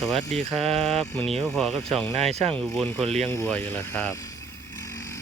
สวัสดีครับวันนี้พอกับช่องนายช่างอุบลคนเลี้ยงวัวอยู่แล้วครับ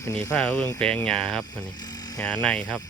วันนี้ผ้าเอื้องแปลงหญ้าครับวันนี้หญ้าในครับ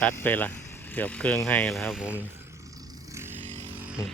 ตัดไปละเกือบเครื่องให้แล้วครับผม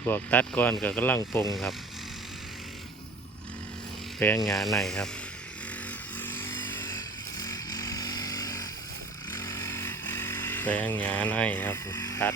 พวกตัดก้อนก็กำลังปรุงครับ แปลงหญ้าในครับแปลงหญ้าในครับ ตัด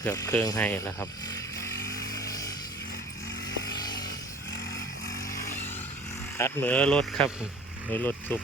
เกือบเครื่องให้แล้วครับ ตัดเหมือรถครับเหมือรถสุก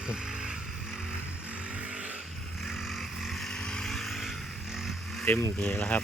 เต็มนี่แล้วครับ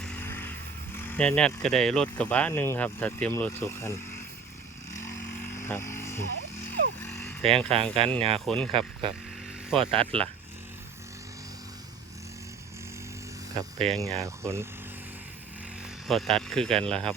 แน่ๆก็ได้รถกระบะหนึ่งครับถ้าเตรียมรถสุกคันครับแปลงข้างกันหญ้าขนครับกับพ่อตัดล่ะกับแปลงหญ้าขนพ่อตัดคือกันล่ะครับ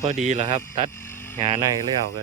พอดีแล้วครับ ตัดหญ้าในแล้วก็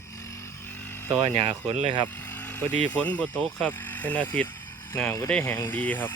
ตัวหญ้าขนเลยครับ พอดีฝนบ่ตกครับ เป็นอาทิตย์น้ำก็ได้แห้งดีครับ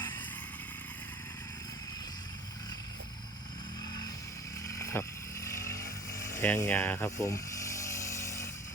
ครับแพงหญ้าครับผม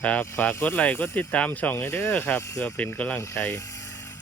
ครับฝากกดไลค์กดติดตามช่องให้เด้อครับ เพื่อเป็นกำลังใจ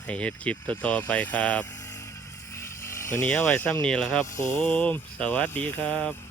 ให้เฮ็ดคลิปต่อๆไปครับ วันนี้เอาไว้ซ้ำนี้แหละครับผม สวัสดีครับ